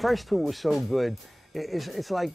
first two were so good. It's, it's like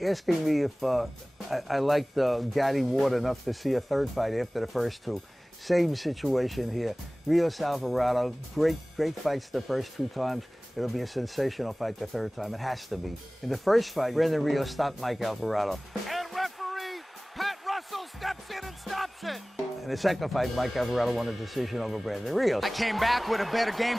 asking me if uh, I, I liked uh, Gatti Ward enough to see a third fight after the first two. Same situation here. Rios Alvarado, great, great fights the first two times. It'll be a sensational fight the third time. It has to be. In the first fight, Brandon Rios stopped Mike Alvarado. And referee Pat Russell steps in and stops it. In the second fight, Mike Alvarado won a decision over Brandon Rios. I came back with a better game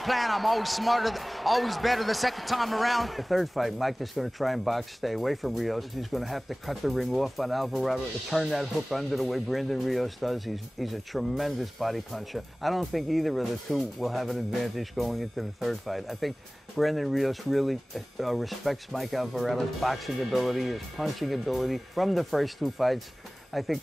plan. I'm always smarter, always better the second time around. The third fight, Mike is going to try and box, stay away from Rios. He's going to have to cut the ring off on Alvarado to turn that hook under the way Brandon Rios does. He's, he's a tremendous body puncher. I don't think either of the two will have an advantage going into the third fight. I think Brandon Rios really uh, respects Mike Alvarado's boxing ability, his punching ability from the first two fights. I think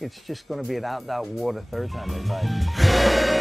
it's just going to be an out-and-out war the third time they fight.